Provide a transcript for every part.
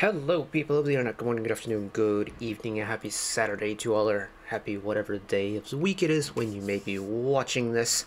Hello, people of the internet. Good morning, good afternoon, good evening, and happy Saturday to all, or happy whatever day of the week it is when you may be watching this.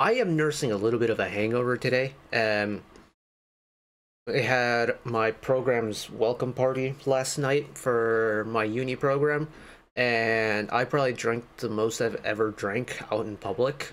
I am nursing a little bit of a hangover today. Um, I had my program's welcome party last night for my uni program, and I probably drank the most I've ever drank out in public,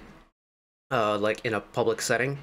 uh, like in a public setting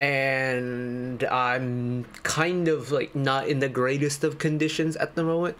and I'm kind of like not in the greatest of conditions at the moment.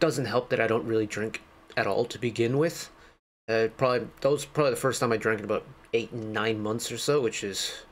Doesn't help that I don't really drink at all to begin with. Uh, probably that was probably the first time I drank in about eight nine months or so, which is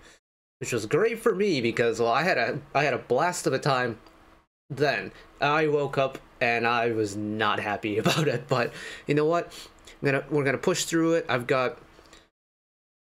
which was great for me because well I had a I had a blast of a time. Then I woke up and I was not happy about it, but you know what? I'm gonna we're gonna push through it. I've got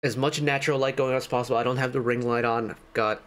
as much natural light going on as possible. I don't have the ring light on. I've got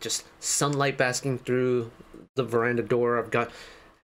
just sunlight basking through the veranda door. I've got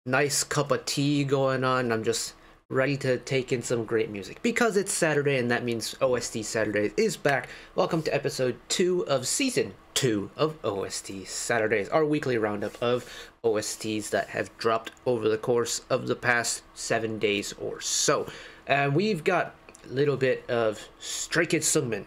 nice cup of tea going on. I'm just ready to take in some great music because it's Saturday and that means OST Saturdays is back. Welcome to episode 2 of season 2 of OST Saturdays, our weekly roundup of OSTs that have dropped over the course of the past 7 days or so. And we've got little bit of Stray Kids Seungmin.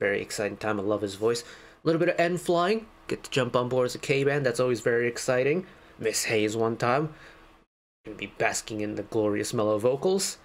Very exciting time. I love his voice. A little bit of N.Flying. Get to jump on board as a K-band. That's always very exciting. Miss Heize one time. Be basking in the glorious mellow vocals.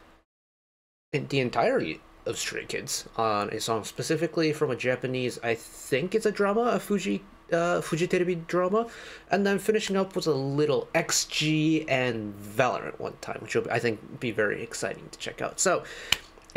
And the entirety of Stray Kids on a song specifically from a Japanese, I think it's a drama, a Fuji uh, Fujiterebi drama, and then finishing up with a little XG and Valorant one time, which will, I think, be very exciting to check out. So,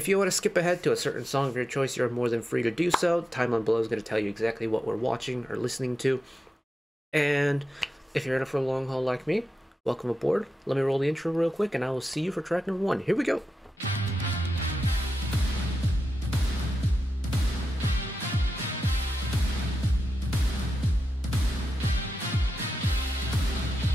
if you want to skip ahead to a certain song of your choice, you're more than free to do so. Timeline below is going to tell you exactly what we're watching or listening to. And if you're in it for a long haul like me, welcome aboard. Let me roll the intro real quick, and I will see you for track number one. Here we go.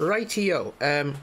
Rightio. Um,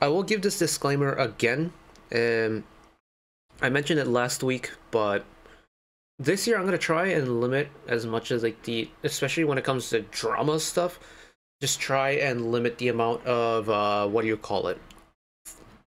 I will give this disclaimer again. Um, I mentioned it last week, but this year I'm gonna try and limit as much as like the, especially when it comes to drama stuff. Just try and limit the amount of uh, what do you call it?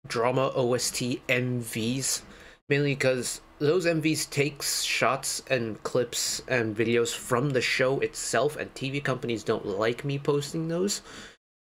Drama OST MVs, mainly because those MVs takes shots and clips and videos from the show itself, and TV companies don't like me posting those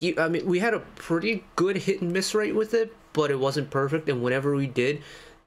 I mean, we had a pretty good hit and miss rate with it, but it wasn't perfect. And whenever we did,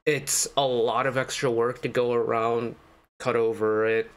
it's a lot of extra work to go around, cut over it,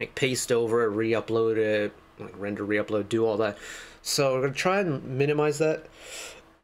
like paste over it, re-upload it, like render, re-upload, do all that. So we're gonna try and minimize that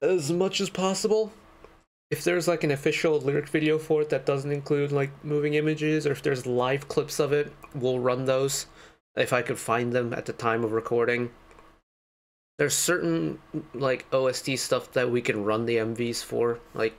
as much as possible. If there's like an official lyric video for it that doesn't include like moving images, or if there's live clips of it, we'll run those if I could find them at the time of recording there's certain like OST stuff that we can run the MVs for, like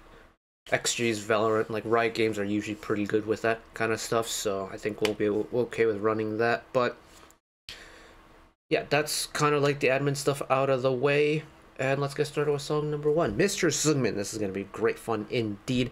XG's Valorant, like Riot Games are usually pretty good with that kind of stuff, so I think we'll be okay with running that. But yeah, that's kind of like the admin stuff out of the way. And let's get started with song number one, Mr. Seungmin. This is going to be great fun indeed.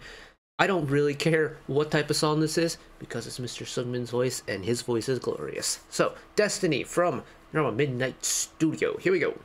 I don't really care what type of song this is because it's Mr. Seungmin's voice and his voice is glorious. So, Destiny from Normal Midnight Studio. Here we go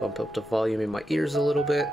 Bump up the volume in my ears a little bit.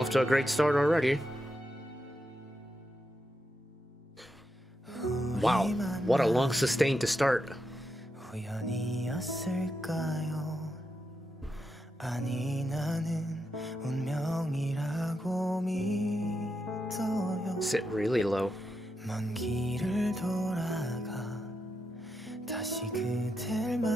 Off to a great start already. Wow, what a long sustain to start. 아니 나는 운명이라고 Sit really low.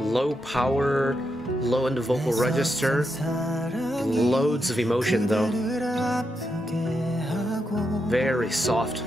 Low power, low end vocal register, loads of emotion though. Very soft.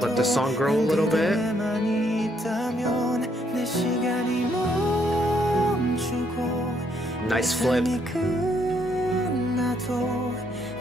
Let the song grow a little bit. Nice flip.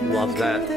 Love that.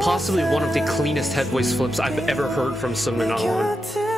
Possibly one of the cleanest head voice flips I've ever heard from Seungmin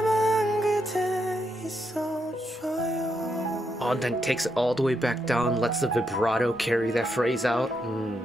and then takes it all the way back down, lets the vibrato carry that phrase out. Mm.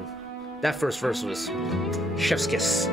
That first verse was chef's kiss.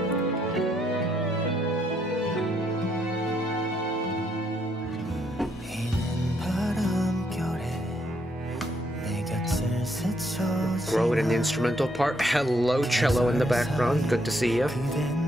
It in the instrumental part. Hello, cello in the background. Good to see you.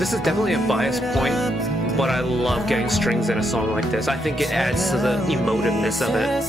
This is definitely a bias point, but I love getting strings in a song like this. I think it adds to the emotiveness of it.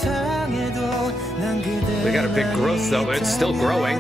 We got a big growth though, but it's still growing.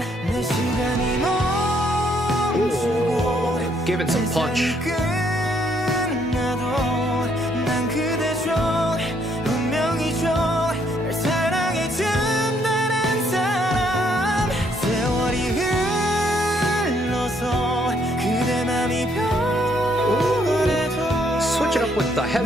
Ooh. Give it some punch.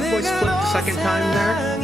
Voice flip the second time there.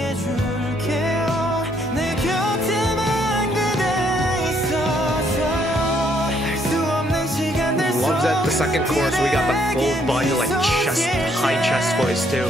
Loves that the second chorus we got the full body like chest high chest voice too.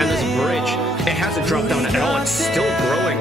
And this bridge, it hasn't dropped down at all, it's still growing.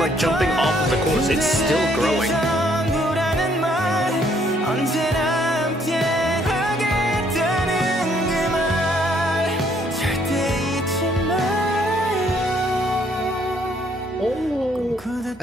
like jumping off of the chorus, it's still growing.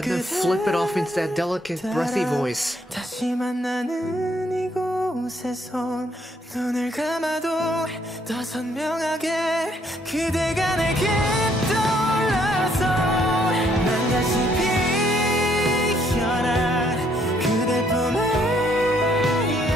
And then flip it off into that delicate, breathy voice.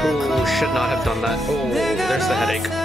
Oh, should not have done that. Oh, there's the headache.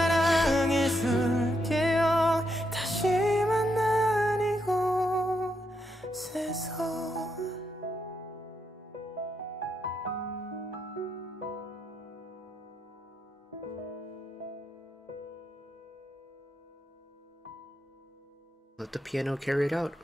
The piano carry it out.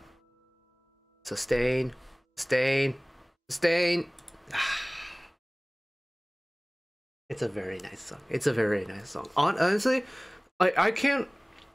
Sustain, sustain, sustain. It's a very nice song. It's a very nice song. Honestly, I, I can't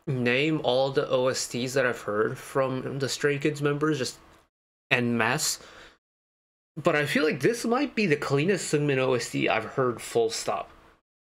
name all the OSTs that I've heard from the Stray Kids members just en masse. But I feel like this might be the cleanest Seungmin OST I've heard full stop.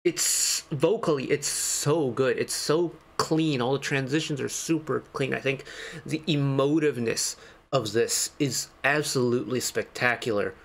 It's vocally, it's so good. It's so clean. All the transitions are super clean. I think the emotiveness of this is absolutely spectacular.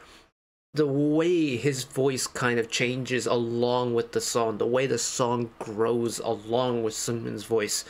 The way his voice kind of changes along with the song, the way the song grows along with Seungmin's voice,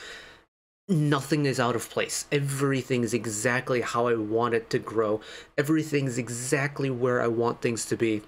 nothing is out of place. Everything is exactly how I want it to grow. Everything's exactly where I want things to be.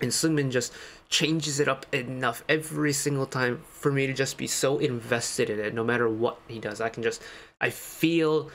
And Seungmin just changes it up enough every single time for me to just be so invested in it no matter what he does. I can just i feel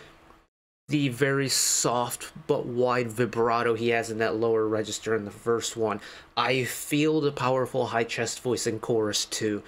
the very soft but wide vibrato he has in that lower register in the first one. I feel the powerful high chest voice in chorus too.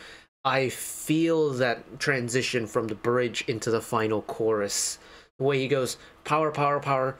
I feel that transition from the bridge into the final chorus. The way he goes power power power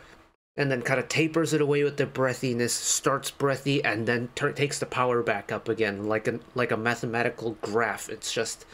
and then kind of tapers it away with the breathiness, starts breathy, and then takes the power back up again, like a like a mathematical graph. It's just,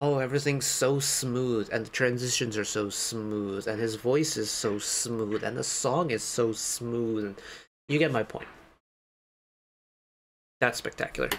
oh, everything's so smooth, and the transitions are so smooth, and his voice is so smooth, and the song is so smooth. And you get my point. That's spectacular.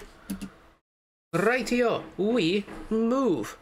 Rightio, we move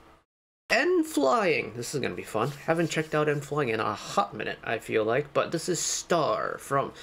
N.Flying. This is going to be fun. Haven't checked out N.Flying in a hot minute, I feel like, but this is Star from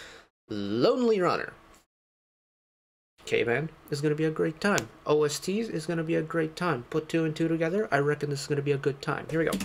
Lovely Runner. K-band is going to be a great time. OSTs is going to be a great time. Put two and two together, I reckon this is going to be a good time. Here we go.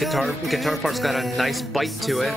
Guitar guitar part's got a nice bite to it.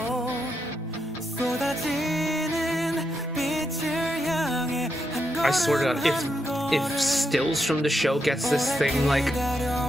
I swear to God, if if stills from the show gets this thing like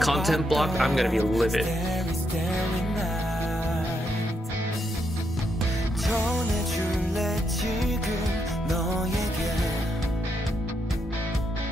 content blocked, I'm gonna be livid.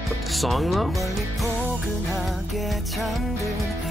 But the song though?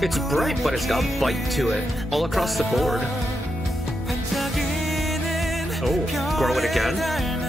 It's bright, but it's got bite to it all across the board. Oh, grow it again?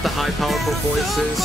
The high powerful voices.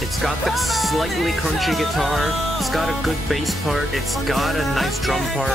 It's got the slightly crunchy guitar. It's got a good bass part. It's got a nice drum part.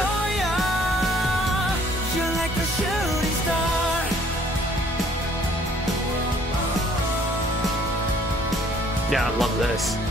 Yeah, I love this.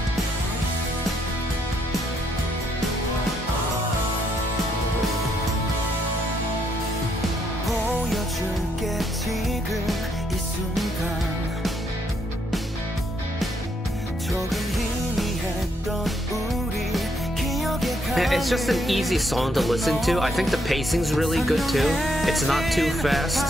It's just an easy song to listen to. I think the pacing's really good too. It's not too fast,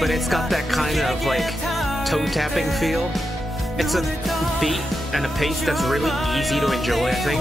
but it's got that kind of like toe tapping feel. It's a beat and a pace that's really easy to enjoy, I think.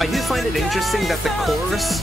I do find it interesting that the chorus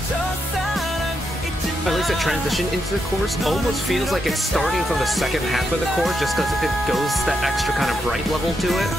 at least the transition into the chorus almost feels like it's starting from the second half of the chorus just because it goes that extra kind of bright level to it.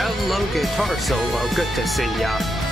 Hello, guitar solo. Good to see ya.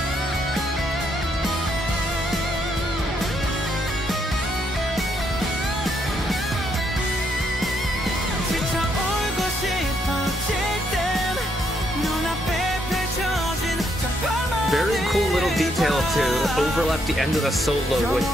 Detail to overlap the end of the solo with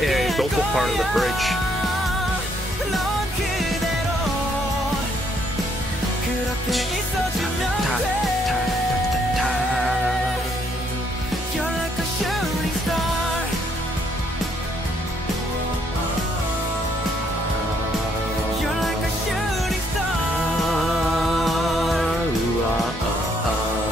a vocal part of the bridge.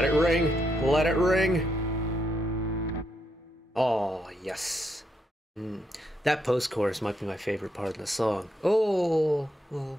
Let it ring. Let it ring. Oh, yes. Mm. That post chorus might be my favorite part of the song. Oh, oh,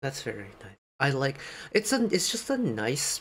that's very nice. I like it's a it's just a nice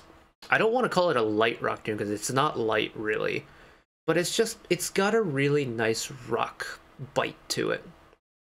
I don't want to call it a light rock tune because it's not light really. But it's just it's got a really nice rock bite to it.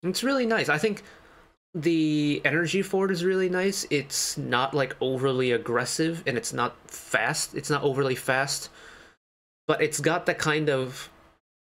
It's really nice. I think the energy for it is really nice. It's not like overly aggressive and it's not fast. It's not overly fast. But it's got the kind of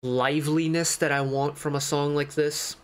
liveliness that I want from a song like this.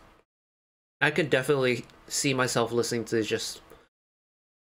I could definitely see myself listening to just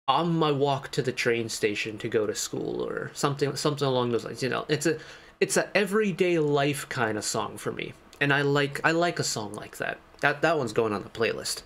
on my walk to the train station to go to school or something something along those lines. You know, it's a it's a everyday life kind of song for me. And I like I like a song like that. That that one's going on the playlist.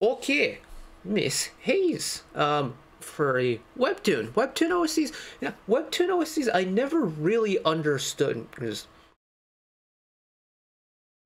Okay, Miss Heize. Um, for a webtoon, webtoon OSTs. Yeah, webtoon OSTs. I never really understood because,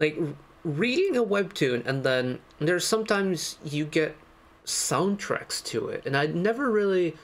like, reading a webtoon and then there's sometimes you get soundtracks to it, and I never really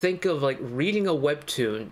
think of like reading a webtoon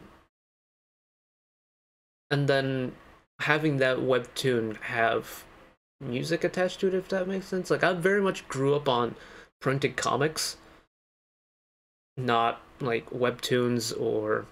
and then having that webtoon have music attached to it, if that makes sense. Like I very much grew up on printed comics, not like webtoons or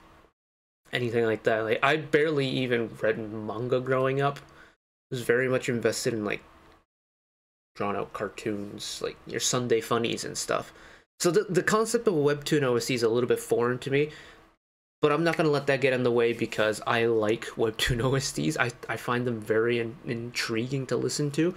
anything like that. Like I barely even read manga growing up. I was very much invested in like drawn out cartoons, like your Sunday funnies and stuff. So the the concept of a webtoon OST is a little bit foreign to me, but I'm not gonna let that get in the way because I like webtoon OSTs. I I find them very in, intriguing to listen to.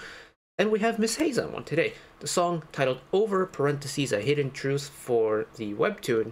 And we have Miss Heize on one today. The song titled Over parentheses a hidden truth for the webtoon.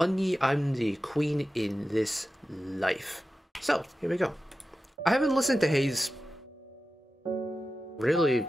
Unnie I'm the queen in this life. So here we go. I haven't listened to Heize really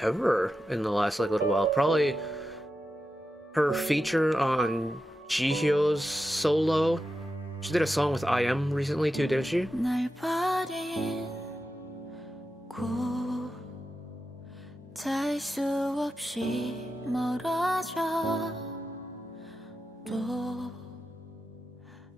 ever in the last like little while. Probably her feature on Jihyo's solo. She did a song with I.M recently too, didn't she?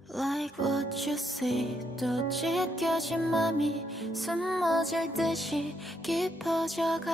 Like what you see 또 찢겨진 맘이 숨어질 듯이 깊어져가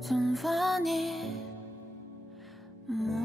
Don't want it more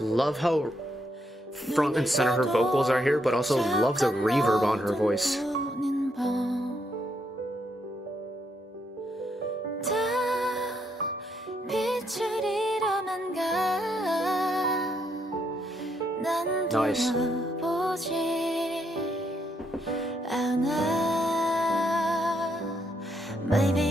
Love how front and center her vocals are here, but also love the reverb on her voice.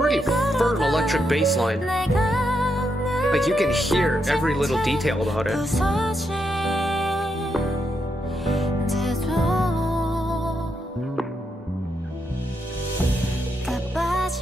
Pretty firm electric bass line. Like you can hear every little detail about it.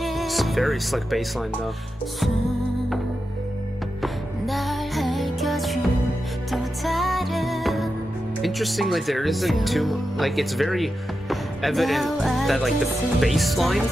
It's very slick bass line though. Interestingly, there isn't too like it's very evident that like the bass line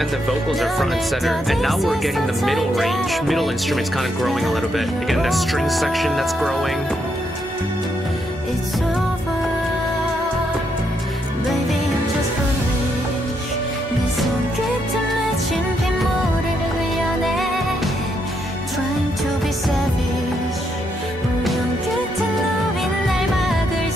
and the vocals are front and center. And now we're getting the middle range, middle instruments kind of growing a little bit. Again, that string section that's growing.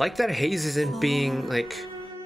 Like that Heize isn't being like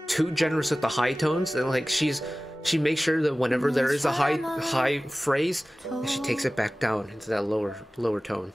too generous with the high tones and like she's she makes sure that whenever there is a high high phrase she takes it back down into that lower lower tone.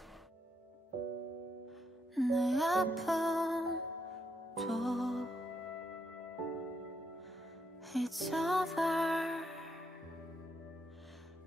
It's over.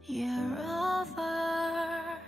You're over.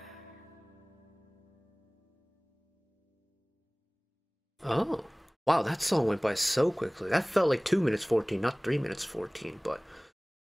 Oh Wow, that song went by so quickly. That felt like 2 minutes 14, not 3 minutes 14, but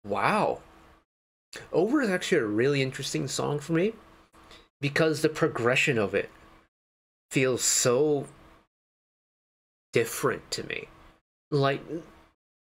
wow. Over is actually a really interesting song for me because the progression of it feels so different to me. Like,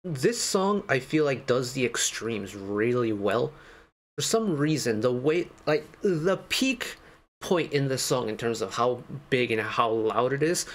this song, I feel like, does the extremes really well. For some reason, the way, like, the peak point in the song in terms of how big and how loud it is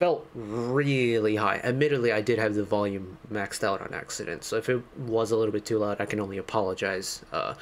felt really high. Admittedly, I did have the volume maxed out on accident, so if it was a little bit too loud, I can only apologize, uh,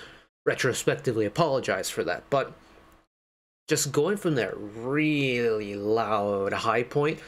retrospectively apologize for that. But just going from that really loud high point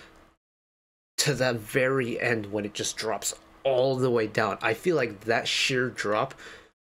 to that very end when it just drops all the way down, I feel like that sheer drop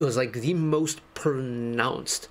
was like the most pronounced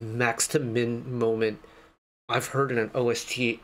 max to min moment I've heard in an OST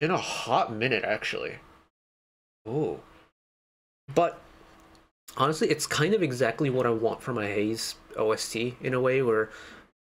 in a hot minute, actually. Ooh. But honestly, it's kind of exactly what I want from a Heize OST in a way where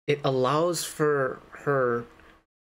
it allows for her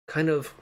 kind of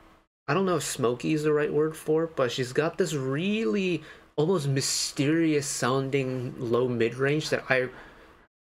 I don't know if smoky is the right word for it, but she's got this really almost mysterious sounding low mid range that I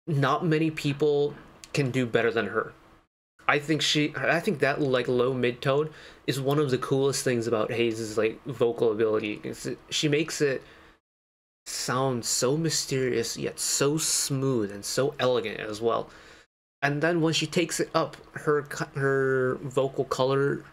not many people can do better than her. I think she I think that like low mid tone is one of the coolest things about Heize's like vocal ability. she makes it sound so mysterious yet so smooth and so elegant as well. And then when she takes it up, her her vocal color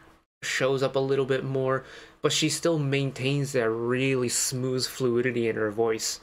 shows up a little bit more, but she still maintains that really smooth fluidity in her voice.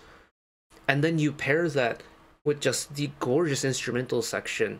And then you pair that with just the gorgeous instrumental section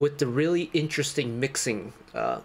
with the really interesting mixing uh,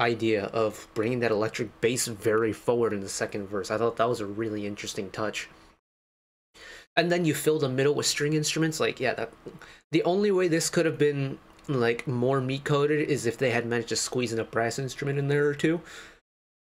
idea of bringing that electric bass very forward in the second verse. I thought that was a really interesting touch. And then you fill the middle with string instruments. Like, yeah, that the only way this could have been like more meat coated is if they had managed to squeeze in a brass instrument in there or two.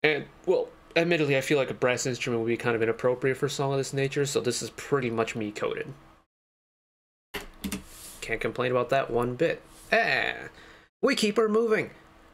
And well, admittedly, I feel like a brass instrument would be kind of inappropriate for a song of this nature, so this is pretty much meat coated. Can't complain about that one bit. Eh, we keep her moving.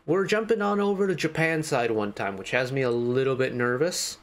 We're jumping on over to Japan side one time, which has me a little bit nervous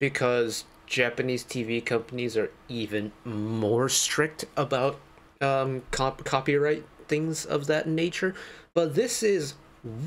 because Japanese TV companies are even more strict about um, cop- copyright things of that nature. But this is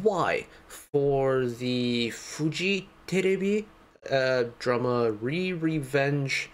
why for the Fuji Terebi uh, drama Re Revenge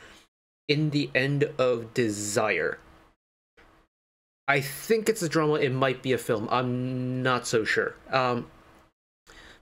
in the End of Desire. I think it's a drama, it might be a film. I'm not so sure. Um,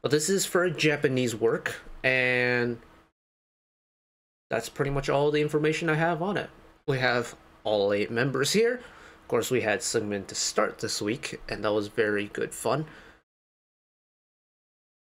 but this is for a Japanese work, and that's pretty much all the information I have on it. We have all eight members here Of course, we had Seungmin to start this week, and that was very good fun.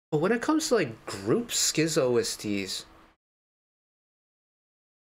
But when it comes to like group Skiz OSTs,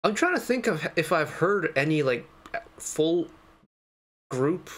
I'm trying to think of if I've heard any like full group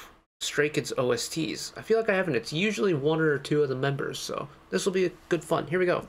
Stray Kids OSTs. I feel like I haven't. It's usually one or two of the members, so this will be a good fun. Here we go.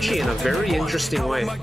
It's in a very interesting way. What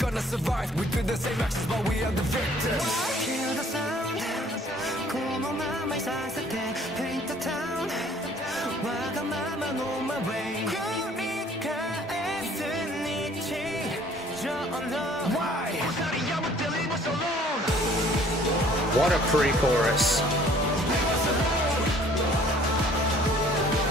a pre-chorus.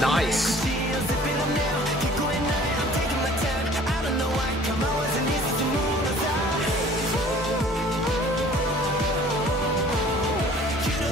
Nice.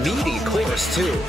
Meaty chorus too.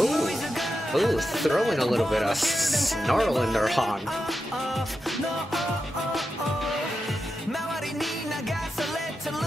Ooh. Ooh, throwing a little bit of snarl in their Han.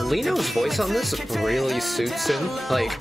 Lee Know's voice on this really suits him. Like,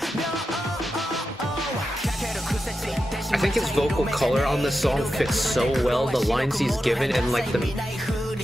I think his vocal color on this song fits so well. The lines he's given and like the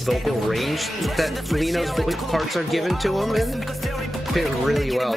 vocal range that Lee Know's parts are given to him in fit really well.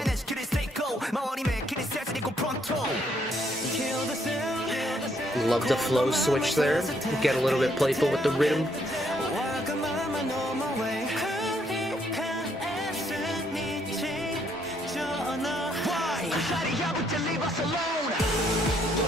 Love the flow switch there. Get a little bit playful with the rhythm.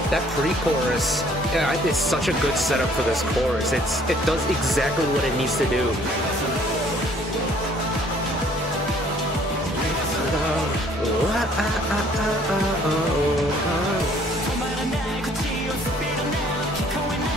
That pre-chorus, yeah, it's such a good setup for this chorus. It's it does exactly what it needs to do.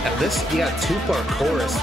And this, yeah, two-part chorus.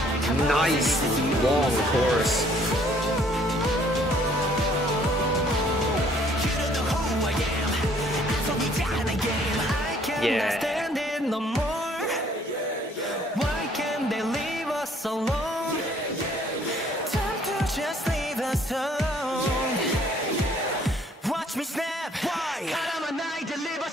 Nice, long chorus. Yeah.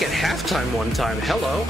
Take it halftime one time. Hello.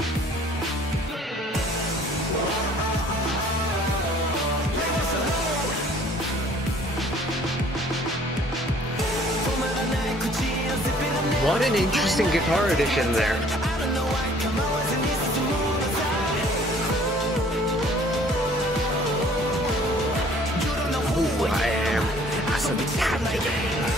What an interesting guitar addition there.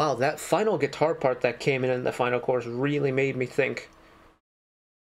Wow, that final guitar part that came in in the final chorus really made me think.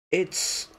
It's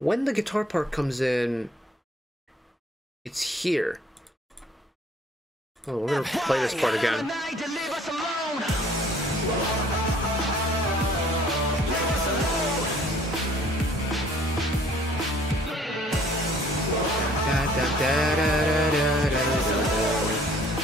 when the guitar part comes in, it's here. Oh, we're gonna play this part again.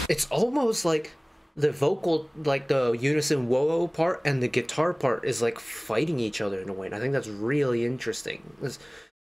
It's almost like the vocal, like the unison whoa part and the guitar part is like fighting each other in a way. And I think that's really interesting.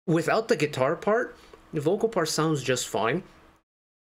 Without the guitar part, the vocal part sounds just fine.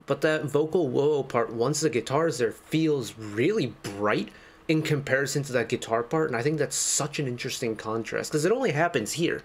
But that vocal whoa part, once the guitar is there, feels really bright in comparison to that guitar part. And I think that's such an interesting contrast because it only happens here.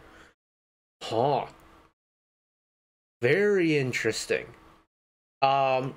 Huh. Very interesting. Um,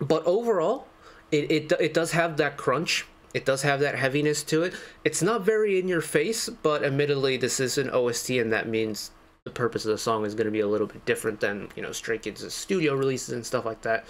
but overall, it, it it does have that crunch. It does have that heaviness to it. It's not very in your face, but admittedly, this is an OST, and that means the purpose of the song is going to be a little bit different than you know Stray Kids' studio releases and stuff like that.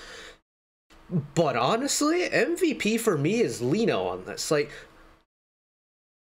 But honestly, MVP for me is Lee Know on this. Like,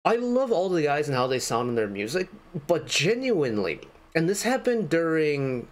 I love all the guys and how they sound in their music, but genuinely, and this happened during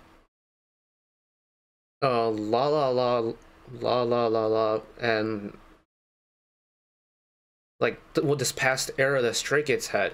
uh, La La La La La La La and like th- well, this past era that Stray Kids had.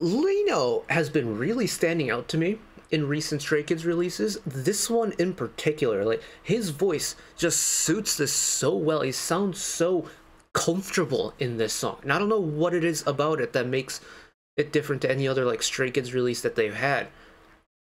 Lee Know has been really standing out to me in recent Stray Kids releases. This one in particular, like his voice just suits this so well. He sounds so comfortable in this song. And I don't know what it is about it that makes it different to any other like Stray Kids release that they've had.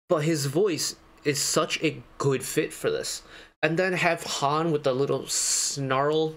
But his voice is such a good fit for this. And then have Han with the little snarl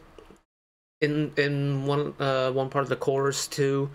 in in one uh one part of the chorus too.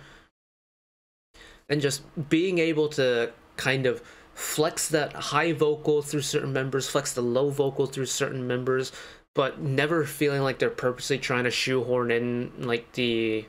And just being able to kind of flex that high vocal through certain members, flex the low vocal through certain members, but never feeling like they're purposely trying to shoehorn in like the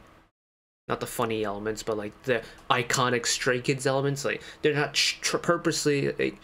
not the funny elements, but like the iconic Stray Kids elements. Like they're not purposely like,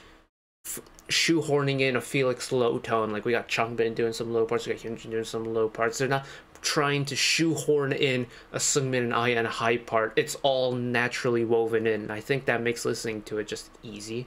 shoehorning in a Felix low tone. Like we got Changbin doing some low parts, we got Hyunjin doing some low parts. They're not trying to shoehorn in a Seungmin and Aya and high part. It's all naturally woven in. I think that makes listening to it just easy.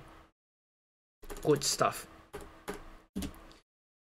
Good stuff.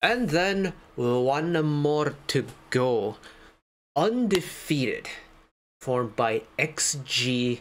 And then one more to go. Undefeated, formed by XG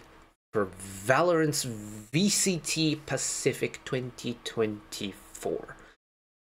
for Valorant's VCT Pacific 2024.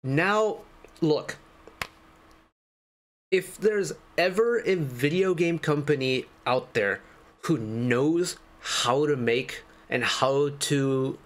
Now, look, if there's ever a video game company out there who knows how to make and how to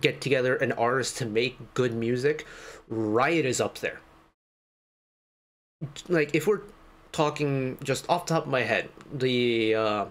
get together an artist to make good music, Riot is up there. Like, if we're talking just off the top of my head, the uh,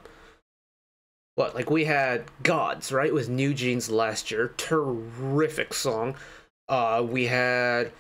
what like we had Gods right with NewJeans last year, terrific song. Uh, we had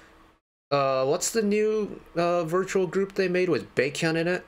uh, what's the new uh, virtual group they made with Baekhyun in it?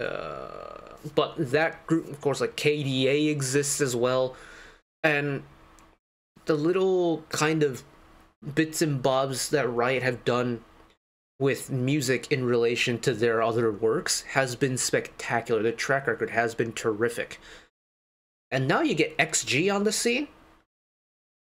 Uh, but that group, of course, like K/DA exists as well, and the little kind of bits and bobs that Riot have done with music in relation to their other works has been spectacular. The track record has been terrific. And now you get XG on the scene.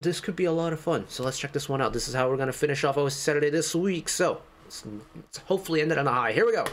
This could be a lot of fun. So let's check this one out. This is how we're going to finish off OST Saturday this week. So hopefully end it on a high. Here we go.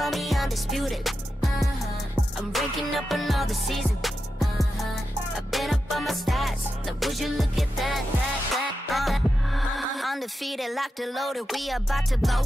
Call me undisputed. Uh-huh. I'm breaking up another season. Uh-huh. I've been up on my stats. Now would you look at that, that, that, that, that. Undefeated, locked and loaded, we about to blow.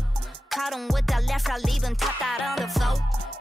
Caught Caught 'em with that left, I leave leave 'em tapped out on the floor.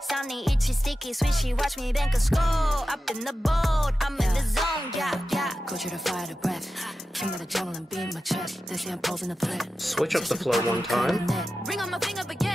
Sounding itchy, sticky, swishy, watch me bank a score. Up in the boat, I'm in the zone, yeah, yeah. Go to the fire to breath. King of the jungle and beat my chest. This I'm posing the threat. Switch up the flow one time. Ring on my finger, but yes.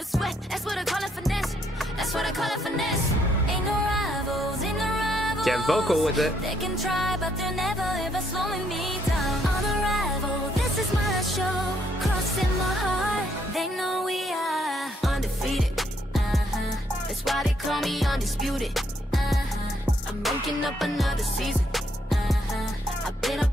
Like playing chess and I don't even sweat. That's what I call it finesse. That's what I call it finesse. Ain't no rivals, ain't no rivals. Get vocal with it. They can try, but they're never ever slowing me down. On arrival, this is my show. Crossing my heart, they know we are undefeated. Uh-huh. That's why they call me undisputed. Uh-huh. I'm ranking up another season.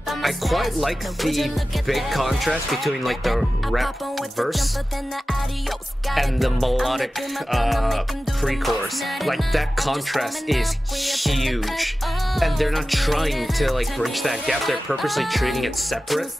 I quite like Now would you the big contrast between like the rap pop 'em with the verse jumper, then the adios. Got and the melodic looking up, I'ma uh, make 'em do the pre-chorus. Like that contrast is huge, and they're not trying to like bridge that gap. They're purposely treating it separate.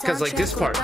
Because like, this part,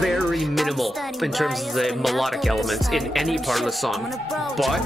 very minimal in terms of the melodic elements in any part of the song, but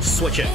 switch it.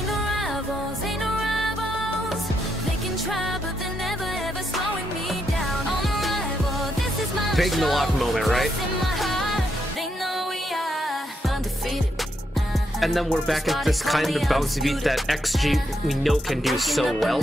Try, but they're never ever slowing me down. On arrival, this is my Big moment, right? Crossing my heart, they know we are undefeated. Uh-huh. And then we're back at this kind of bouncy beat that XG we know can do so well.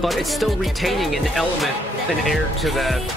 But it's still retaining an element, an air to the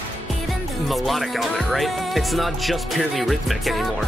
melodic element, right? It's not just purely rhythmic anymore.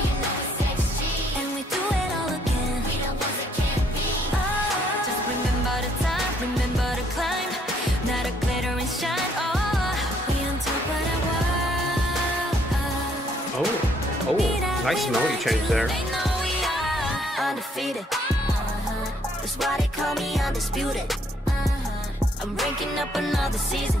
Ranking up another season.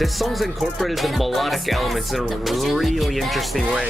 This song's incorporated the melodic elements in a really interesting way.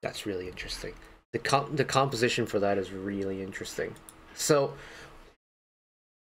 That's really interesting. The com- the composition for that is really interesting. So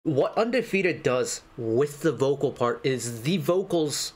what Undefeated does with the vocal part is the vocals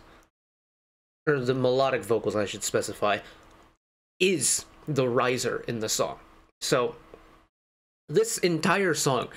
or the melodic vocals I should specify is the riser in the song. So this entire song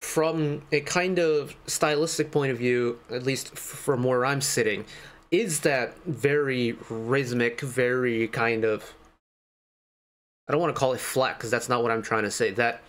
from a kind of stylistic point of view, at least from where I'm sitting, is that very rhythmic, very kind of I don't want to call it flat because that's not what I'm trying to say. That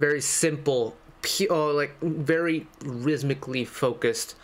very simple, pure, oh, like very rhythmically focused.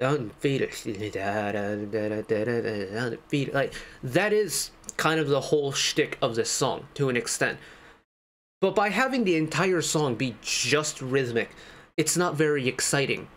Like that is kind of the whole shtick of this song to an extent. But by having the entire song be just rhythmic, it's not very exciting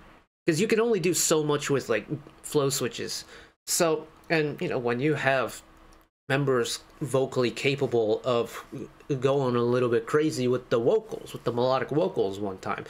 because you can only do so much with like flow switches. So, and you know, when you have members vocally capable of going a little bit crazy with the vocals, with the melodic vocals one time,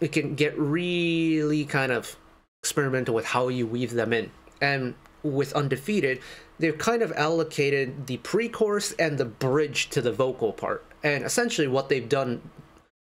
it can get really kind of experimental with how you weave them in. And with Undefeated, they've kind of allocated the pre chorus and the bridge to the vocal part. And essentially, what they've done,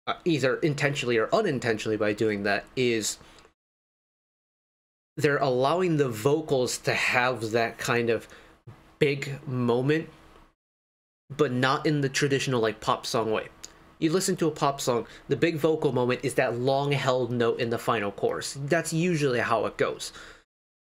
uh, either intentionally or unintentionally, by doing that is they're allowing the vocals to have that kind of big moment, but not in the traditional like pop song way. You listen to a pop song, the big vocal moment is that long held note in the final chorus. That's usually how it goes.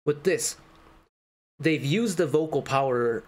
With this, they've used the vocal power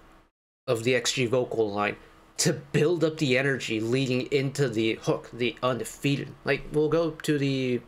of the XG vocal line to build up the energy leading into the hook, the undefeated. Like we'll go to the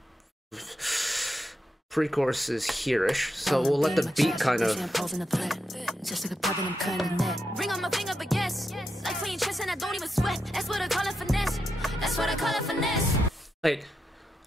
pre-choruses here-ish, so oh, we'll let the beat kind of Just like a pebble, I'm cutting the net. Ring on my finger, but yes. Like playing chess and I don't even sweat. That's what I call it finesse. That's what I call it finesse. like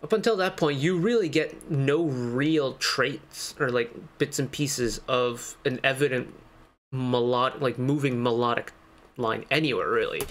up until that point you really get no real traits or like bits and pieces of an evident melodic like moving melodic line anywhere really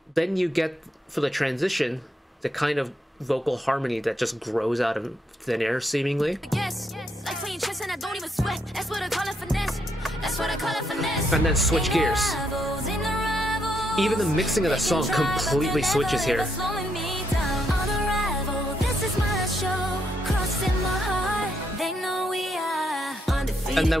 then you get for the transition the kind of vocal harmony that just grows out of thin air seemingly Yes. Like playing chess and I don't even sweat. That's what I call it finesse. That's what I call it finesse. and then switch gears Rivals in the rivals. even the mixing of the song completely switches here Slowing me down. On arrival, this is my show. Crossing my heart, they know we are undefeated. and then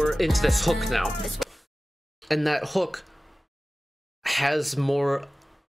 we're into this hook now and that hook has more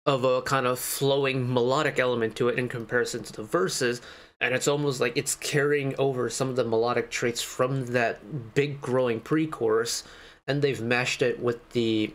of a kind of flowing melodic element to it in comparison to the verses and it's almost like it's carrying over some of the melodic traits from that big growing pre-chorus and they've mashed it with the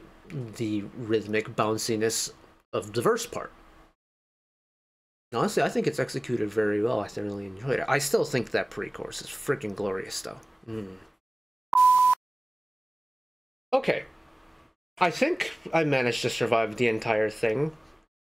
the rhythmic bounciness of the verse part honestly i think it's executed very well i thoroughly enjoyed it i still think that pre-chorus is freaking glorious though mm. Okay. I think I managed to survive the entire thing.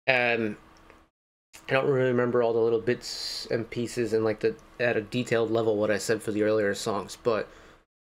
And I don't really remember all the little bits and pieces and like the at a detailed level what I said for the earlier songs, but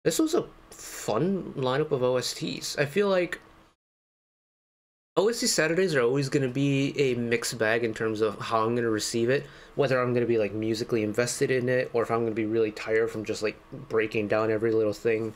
this was a fun lineup of OSTs. I feel like OST Saturdays are always going to be a mixed bag in terms of how I'm going to receive it, whether I'm going to be like musically invested in it or if I'm going to be really tired from just like breaking down every little thing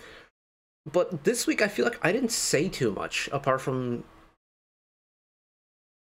but this week I feel like I didn't say too much apart from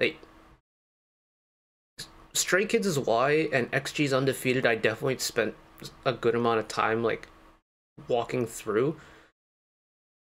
like Stray Kids is why and XG's undefeated I definitely spent a good amount of time like walking through.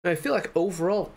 And I feel like overall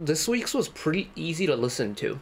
this week's was pretty easy to listen to.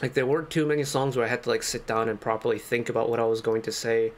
Like there weren't too many songs where I had to like sit down and properly think about what I was going to say.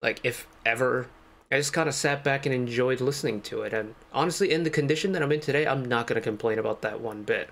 Like if ever I just kind of sat back and enjoyed listening to it. And honestly, in the condition that I'm in today, I'm not going to complain about that one bit.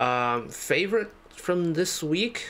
Um, favorite from this week?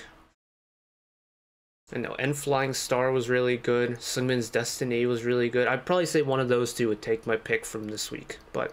I know, N.Flying Star was really good. Seungmin's Destiny was really good. I'd probably say one of those two would take my pick from this week. But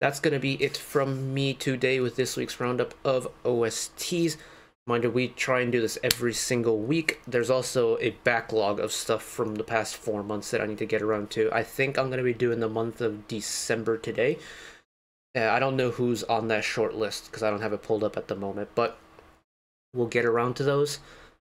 that's going to be it from me today with this week's roundup of OSTs. Reminder, we try and do this every single week. There's also a backlog of stuff from the past four months that I need to get around to. I think I'm going to be doing the month of December today. Uh, I don't know who's on that short list because I don't have it pulled up at the moment, but we'll get around to those.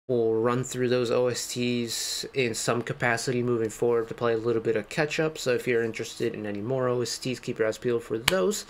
We'll run through those OSTs in some capacity moving forward to play a little bit of catch up. So if you're interested in any more OSTs, keep your eyes peeled for those.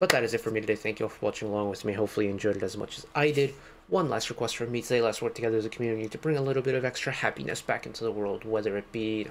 But that is it for me today. Thank you all for watching along with me. Hopefully you enjoyed it as much as I did. One last request from me today. Let's work together as a community to bring a little bit of extra happiness back into the world, whether it be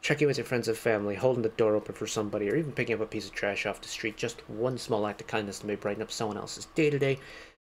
checking with your friends and family, holding the door open for somebody, or even picking up a piece of trash off the street. Just one small act of kindness may brighten up someone else's day to day.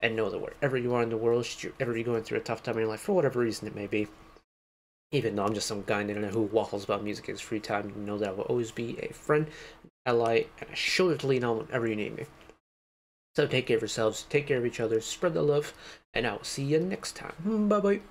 And know that wherever you are in the world, should you ever be going through a tough time in your life, for whatever reason it may be, even though I'm just some guy in the internet who waffles about music in his free time, you know that I will always be a friend, ally, and a shoulder to lean on whenever you need me. So take care of yourselves, take care of each other, spread the love, and I will see you next time. Bye bye.